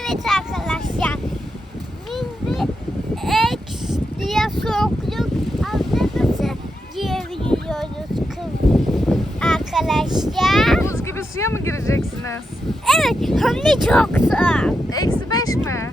Evet arkadaşlar. Biz bir X diye soğukluk aldığımızı giyebiliyoruz kız arkadaşlar. Buz gibi suya mı gireceksiniz? Evet hem de çok soğuk. Eksi beş mi?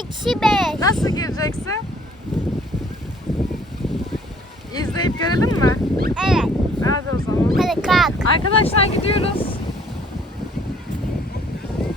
Eksi beş. Nasıl gireceksin? İzleyip görelim mi? Evet. Hadi o zaman. Hadi kalk. Arkadaşlar gidiyoruz.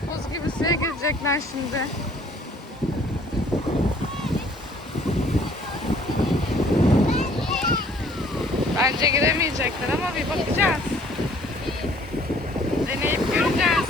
Buz gibi suya girecekler şimdi. Bence giremeyecekler ama bir bakacağız. Deneyip göreceğiz.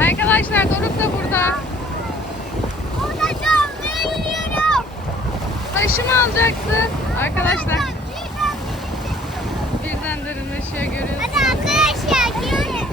Arkadaşlar Doruk da burada. Orada canlıya yürüyorum. Taşı mı alacaksın? Arkadaşlar birden derinleşiyor görüyorsunuz. Hadi arkadaşlar girelim.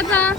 Ada.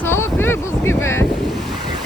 Soğuk değil mi? Buz gibi.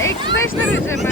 Eksi beş derece mi?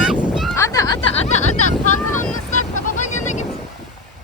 Ada, ada, ada, ada. Pantolonunu ıslatma. Babanın yanına git.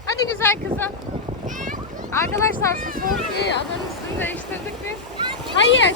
Hadi güzel kızım. Arkadaşlar su soğuk değil. Adanın üstünü değiştirdik biz. Hayır.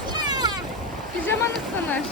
Pijaman ıslanır.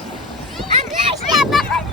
Arkadaşlar bakın.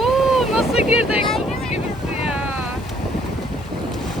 Oo, nasıl girdik buz gibi suya?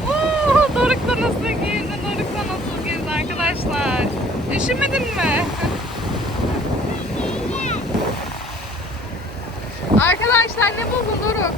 Oo, Doruk da nasıl girdi? Doruk da nasıl girdi arkadaşlar? Üşümedin mi? Arkadaşlar ne buldun Doruk?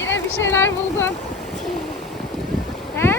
Yine bir şeyler buldun. He?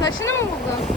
Taşını mı buldun?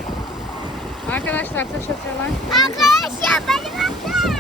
Arkadaşlar taş atıyorlar. Arkadaşlar bana bakın.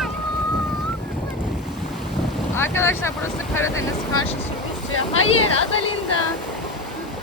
Arkadaşlar burası Karadeniz karşısı Hayır Adalinda.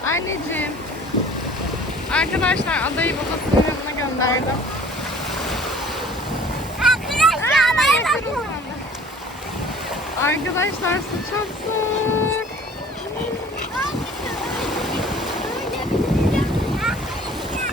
Anneciğim. Arkadaşlar adayı babasının yanına gönderdim. Arkadaşlar bana bakın. Arkadaşlar soğuk.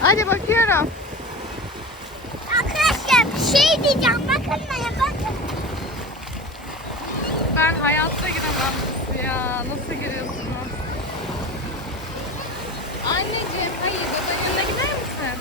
Hadi bakıyorum. Arkadaşlar bir şey diyeceğim. Bakın bana bakın. Ben hayatta suya. Nasıl giriyorsunuz? Anneciğim hayır babanın yanına gider misin?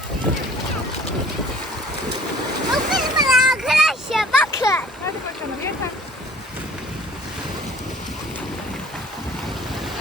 Bakın bana arkadaşlar bakın. Hadi bakalım yeter.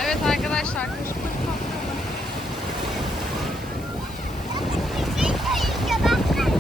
Evet arkadaşlar kuşkumuz toplayalım. Bir şey söyleyeceğim bakın.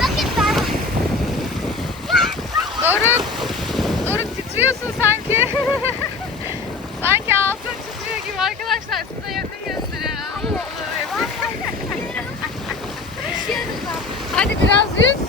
Bakın bana. Doruk. Doruk titriyorsun sanki. sanki altın titriyor gibi arkadaşlar. Size yakın gösteriyorum. Hadi biraz yüz.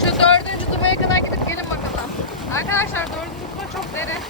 Şu dördüncü dumaya kadar gidip gelin bakalım. Arkadaşlar dördüncü duma çok derin.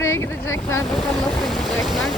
Oraya gidecekler. Bakalım nasıl gidecekler.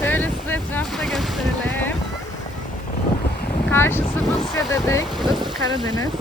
Şöyle size etrafta gösterelim. Karşısı Rusya dedik. Burası Karadeniz.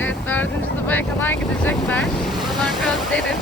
Evet dördüncü Dubai'ye kadar gidecekler. Buralar biraz derin.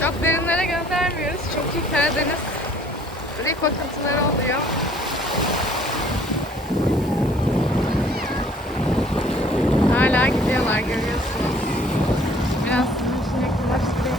Çok derinlere göndermiyoruz çünkü Karadeniz rip akıntıları oluyor. Hala gidiyorlar görüyorsunuz. Biraz sizin için yakınlaştırayım.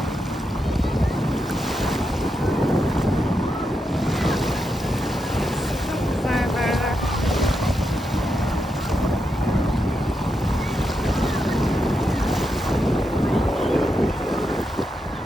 Çok güzel berrak.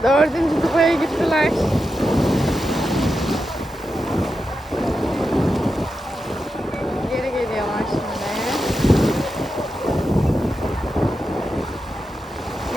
Dördüncü Dubai'ye gittiler.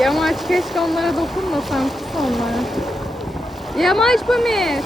Yamaç keşke onlara dokunmasam kız onlara. Yamaç Pamir.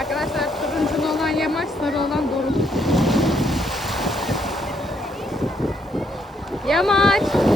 Arkadaşlar turunculu olan yamaç sarı olan doruk. Yamaç.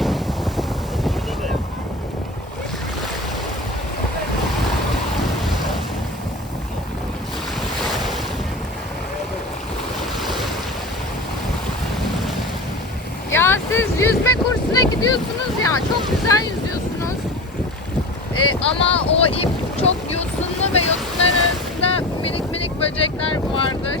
E, ama o ip çok yosunlu ve yosunların arasında minik minik böcekler vardır.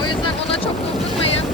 O yüzden ona çok dokunmayın.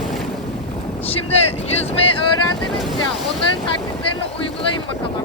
Şimdi yüzmeyi öğrendiniz ya, onların taktiklerini uygulayın bakalım.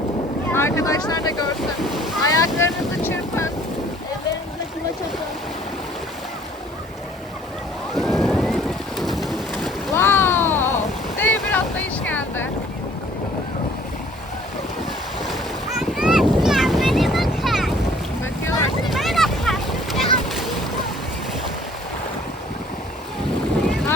Arkadaşlar da görsün. Ayaklarınızı çırpın. Ellerinizi kulaç atın.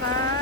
ま。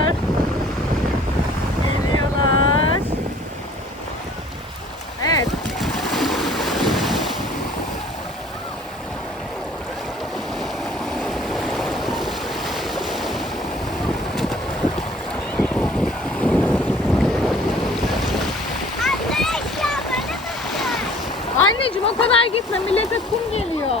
Anneciğim o kadar gitme. Millete kum geliyor.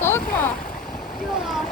Soğuk mu? Yok.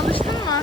Alıştın mı?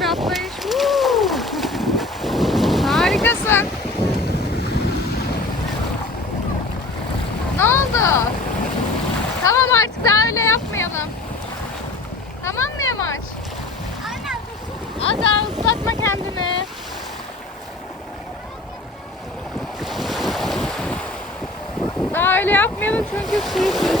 öyle yapmayalım çünkü sürüsüz.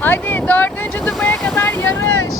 Hadi dördüncü dumaya kadar yarış.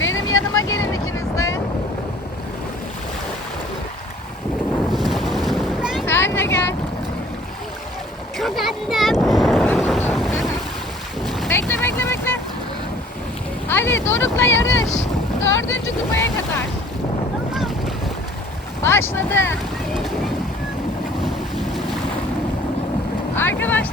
Benim yanıma gelin ikiniz de. Sen de gel. Kazandım.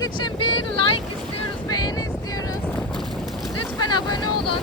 destek için bir like istiyoruz, beğeni istiyoruz. Lütfen abone olun.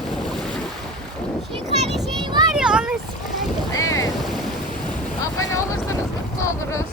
Şu yukarı şey var ya onu Evet. Abone olursanız mutlu oluruz.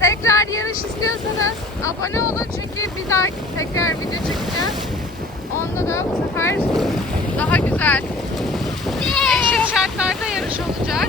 Tekrar yarış istiyorsanız abone olun çünkü bir dahaki tekrar video çekeceğiz. Onda da bu sefer daha güzel eşit şartlarda yarış olacak.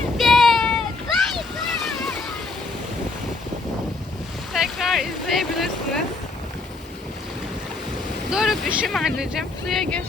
Tekrar izleyebilirsiniz. Doruk üşüme anneciğim. Suya gir.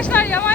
Arkadaşlar yavaş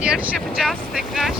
yarış yapacağız tekrar.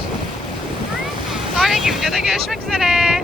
Sonraki videoda görüşmek üzere.